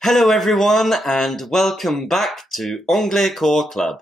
Hello everyone and welcome back to Anglais Core Club.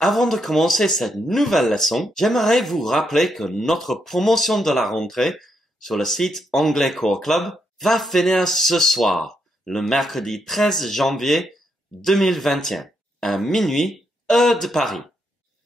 Avant de commencer cette nouvelle leçon, j'aimerais vous rappeler que notre promotion de la rentrée sur le site Anglais Core Club va finir ce soir, le mercredi 13 janvier 2021, à minuit, heure de Paris.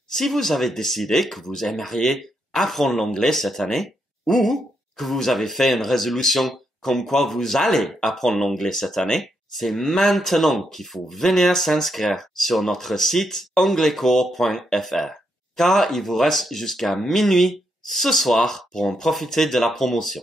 Si vous avez décidé que vous aimeriez apprendre l'anglais cette année, ou que vous avez fait une résolution comme quoi vous allez apprendre l'anglais cette année, c'est maintenant qu'il faut venir s'inscrire sur notre site anglaicours.fr, car il vous reste jusqu'à minuit ce soir pour en profiter de la promotion.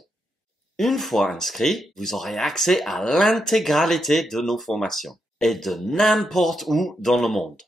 Une fois inscrit, vous aurez accès à l'intégralité de nos formations et de n'importe où dans le monde.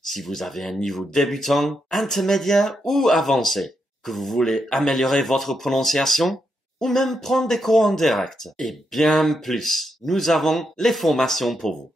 Si vous avez un niveau débutant, intermédiaire ou avancé, que vous voulez améliorer votre prononciation, ou même prendre des cours en direct. Et bien plus, nous avons les formations pour vous.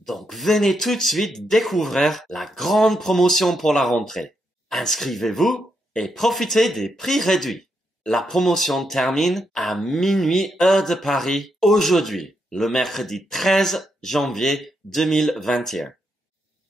Donc venez tout de suite découvrir la grande promotion pour la rentrée. Inscrivez-vous et profitez des prix réduits. La promotion termine à minuit heure de Paris aujourd'hui, le mercredi 13 janvier 2021.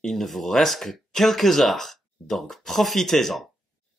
Il ne vous reste que quelques heures, donc profitez-en.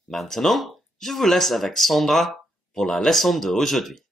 Maintenant, je vous laisse avec Sandra pour la leçon d'aujourd'hui.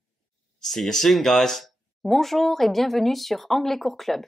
See you soon, guys! Bonjour et bienvenue sur Anglais Cours Club.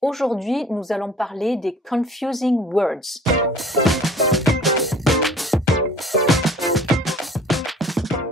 Aujourd'hui, nous allons parler des confusing words.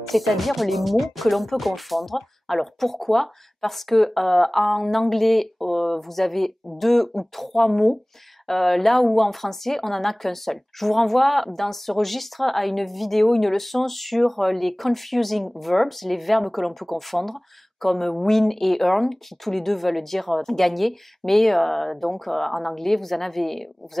C'est-à-dire les mots que l'on peut confondre. Alors pourquoi? Parce que euh, en anglais, euh, vous avez deux ou trois mots euh, là où en français, on n'en a qu'un seul. Je vous renvoie dans ce registre à une vidéo, une leçon sur euh, les confusing verbs, les verbes que l'on peut confondre, comme win et earn, qui tous les deux veulent dire euh, gagner, mais donc en anglais, vous en avez, vous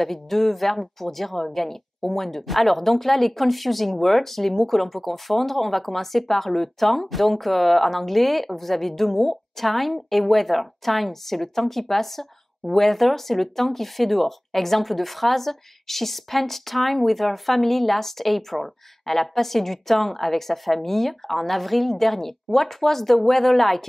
avez deux verbes pour dire gagner au moins deux. Alors, donc là, les confusing words, les mots que l'on peut confondre, on va commencer par le temps. Donc, en anglais, vous avez deux mots, time et weather. Time, c'est le temps qui passe. Weather, c'est le temps qu'il fait dehors. Exemple de phrase, She spent time with her family last April. Elle a passé du temps avec sa famille en avril dernier. What was the weather like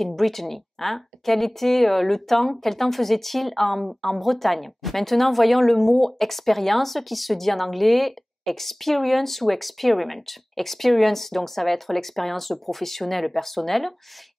in Brittany? Hein? Quel était euh, le temps, quel temps faisait-il en, en Bretagne? Maintenant, voyons le mot expérience qui se dit en anglais experience ou experiment. Experience, donc ça va être l'expérience professionnelle personnelle,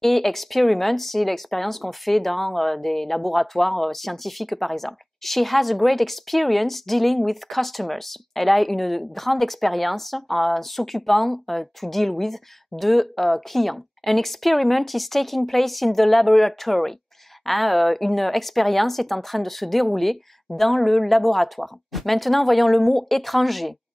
et experiment, c'est l'expérience qu'on fait dans euh, des laboratoires euh, scientifiques par exemple. She has a great experience dealing with customers. Elle a une grande expérience en s'occupant euh, to deal with de clients. An experiment is taking place in the laboratory. Hein, une expérience est en train de se dérouler dans le laboratoire. Maintenant, voyons le mot étranger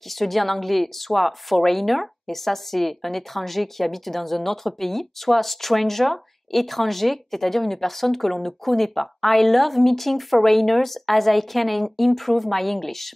qui se dit en anglais soit foreigner, et ça c'est un étranger qui habite dans un autre pays, soit stranger, étranger, c'est-à-dire une personne que l'on ne connaît pas. I love meeting foreigners as I can improve my English.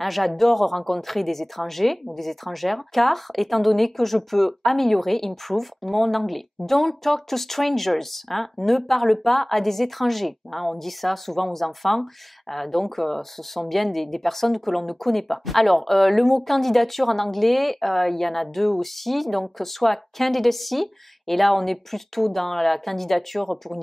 Hein, j'adore rencontrer des étrangers ou des étrangères car étant donné que je peux améliorer, improve mon anglais. Don't talk to strangers. Hein, ne parle pas à des étrangers. Hein, on dit ça souvent aux enfants. Euh, donc euh, ce sont bien des, personnes que l'on ne connaît pas. Alors euh, le mot candidature en anglais, il y en a deux aussi. Donc soit candidacy et là on est plutôt dans la candidature pour une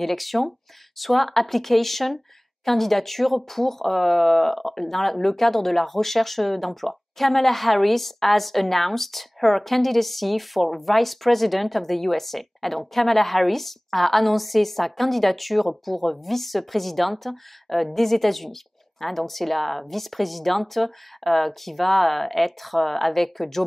élection, soit application candidature pour euh, dans le cadre de la recherche d'emploi. Kamala Harris has announced her candidacy for Vice President of the USA. Et donc Kamala Harris a annoncé sa candidature pour vice-présidente euh, des États-Unis. Hein, donc c'est la vice-présidente euh, qui va être euh, avec Joe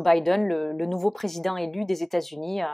Biden, le, le, nouveau président élu des États-Unis euh,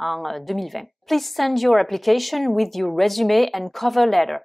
en 2020. Please send your application with your resume and cover letter.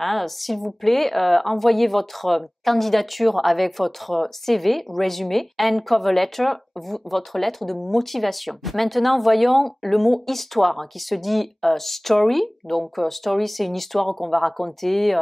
Hein, s'il vous plaît, euh, envoyez votre candidature avec votre CV, résumé, and cover letter, votre lettre de motivation. Maintenant, voyons le mot histoire hein, qui se dit euh, story. Donc, euh, story, c'est une histoire qu'on va raconter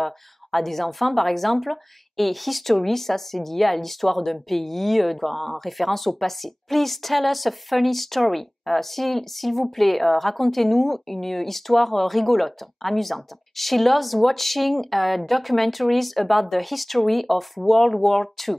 à des enfants, par exemple. Et history, ça c'est lié à l'histoire d'un pays euh, en référence au passé. Please tell us a funny story. Euh, S'il vous plaît, euh, racontez-nous une histoire euh, rigolote, amusante. She loves watching uh, documentaries about the history of World War II.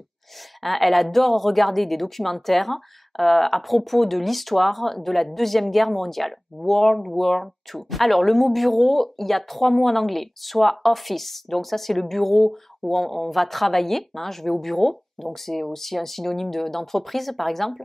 Hein, elle adore regarder des documentaires à propos de l'histoire de la Deuxième Guerre mondiale, World War II. Alors, le mot bureau, il y a trois mots en anglais, soit office, donc ça c'est le bureau où on, va travailler, hein, je vais au bureau, donc c'est aussi un synonyme d'entreprise par exemple.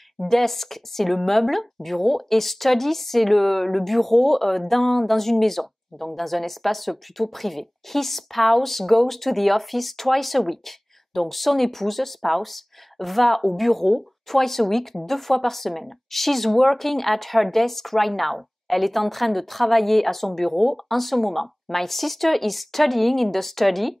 Desk, c'est le meuble, bureau, et study, c'est le, le, bureau euh, dans, dans une maison, donc dans un espace plutôt privé. His spouse goes to the office twice a week. Donc son épouse, spouse, va au bureau twice a week, deux fois par semaine. She's working at her desk right now. Elle est en train de travailler à son bureau en ce moment. My sister is studying in the study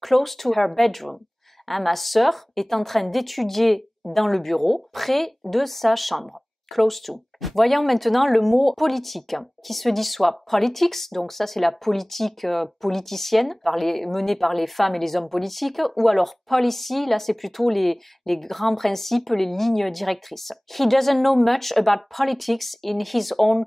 close to her bedroom. Hein, ma sœur est en train d'étudier dans le bureau, près de sa chambre. Close to. Voyons maintenant le mot politique, qui se dit soit politics, donc ça c'est la politique euh, politicienne, par les, menée par les femmes et les hommes politiques, ou alors policy, là c'est plutôt les, grands principes, les lignes directrices. He doesn't know much about politics in his own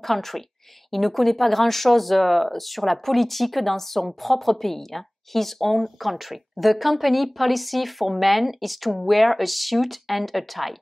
country. Il ne connaît pas grand-chose euh, sur la politique dans son propre pays. Hein his own country. The company policy for men is to wear a suit and a tie.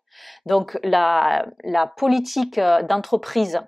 Donc la, la politique euh, d'entreprise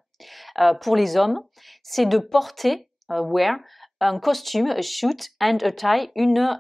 euh, pour les hommes, c'est de porter, euh, wear, un costume, a suit and a tie, une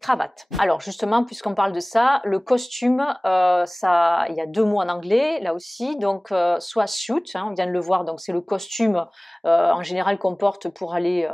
cravate. Alors justement, puisqu'on parle de ça, le costume, ça, il y a deux mots en anglais là aussi. Donc soit suit, hein, on vient de le voir, donc c'est le costume en général qu'on porte pour aller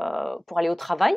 pour aller au travail.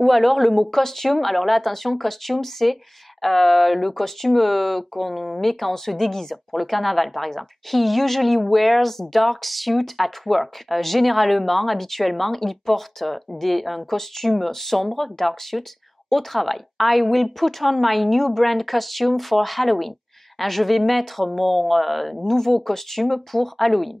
Ou alors le mot costume. Alors là, attention, costume, c'est euh, le costume euh, qu'on met quand on se déguise, pour le carnaval par exemple. He usually wears dark suit at work. Euh, généralement, habituellement, il porte un costume sombre, dark suit, au travail. I will put on my new brand costume for Halloween. Hein, je vais mettre mon euh, nouveau costume pour Halloween.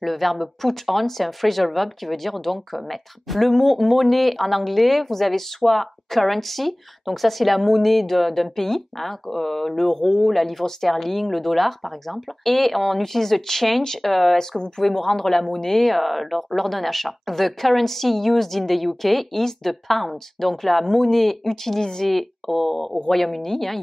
Le verbe put on, c'est un phrasal verb qui veut dire donc euh, mettre. Le mot monnaie en anglais, vous avez soit currency, donc ça c'est la monnaie d'un pays, hein, euh, l'euro, la livre sterling, le dollar par exemple. Et on utilise change, est-ce que vous pouvez me rendre la monnaie lors, lors d'un achat? The currency used in the UK is the pound. Donc la monnaie utilisée au, Royaume-Uni, hein,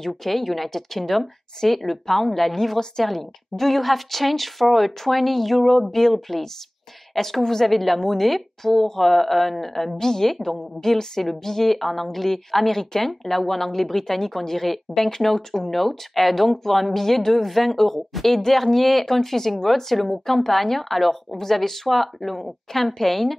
UK, United Kingdom, c'est le pound, la livre sterling. Do you have change for a 20 euro bill, please? Est-ce que vous avez de la monnaie pour euh, un, billet? Donc, bill, c'est le billet en anglais américain, là où en anglais britannique, on dirait banknote ou note. Euh, donc, pour un billet de 20 euros. Et dernier confusing word, c'est le mot campagne. Alors, vous avez soit le mot campaign,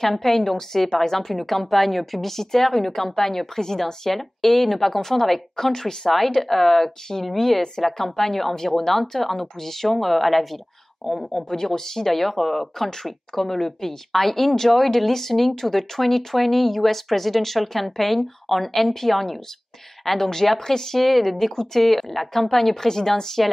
Campaign, donc c'est par exemple une campagne publicitaire, une campagne présidentielle, et ne pas confondre avec countryside, euh, qui lui c'est la campagne environnante en opposition à la ville. On, peut dire aussi d'ailleurs euh, country, comme le pays. I enjoyed listening to the 2020 US presidential campaign on NPR News. Hein, donc j'ai apprécié d'écouter la campagne présidentielle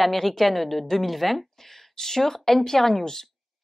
américaine de 2020 sur NPR News.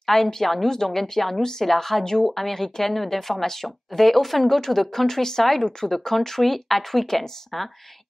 À NPR News, donc NPR News, c'est la radio américaine d'information. They often go to the countryside or to the country at weekends. Hein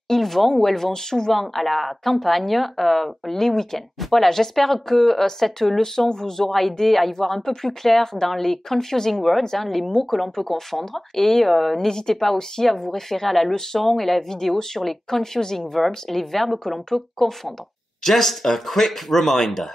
ils vont ou elles vont souvent à la campagne euh, les week-ends. Voilà, j'espère que euh, cette leçon vous aura aidé à y voir un peu plus clair dans les confusing words, hein, les mots que l'on peut confondre. Et euh, n'hésitez pas aussi à vous référer à la leçon et la vidéo sur les confusing verbs, les verbes que l'on peut confondre. Just a quick reminder,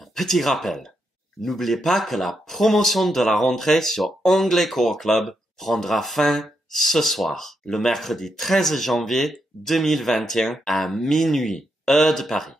un petit rappel. N'oubliez pas que la promotion de la rentrée sur Anglais Core Club prendra fin ce soir, le mercredi 13 janvier 2021 à minuit, heure de Paris.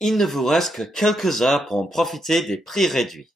Il ne vous reste que quelques heures pour en profiter des prix réduits.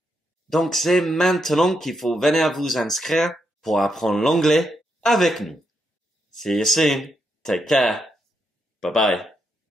Donc c'est maintenant qu'il faut venir vous inscrire pour apprendre l'anglais avec nous. See you soon. Take care. Bye bye.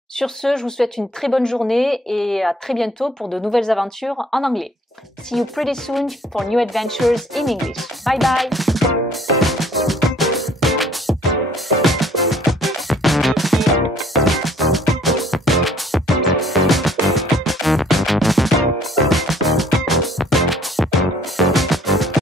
Sur ce, je vous souhaite une très bonne journée et à très bientôt pour de nouvelles aventures en anglais. See you pretty soon for new adventures in English. Bye bye.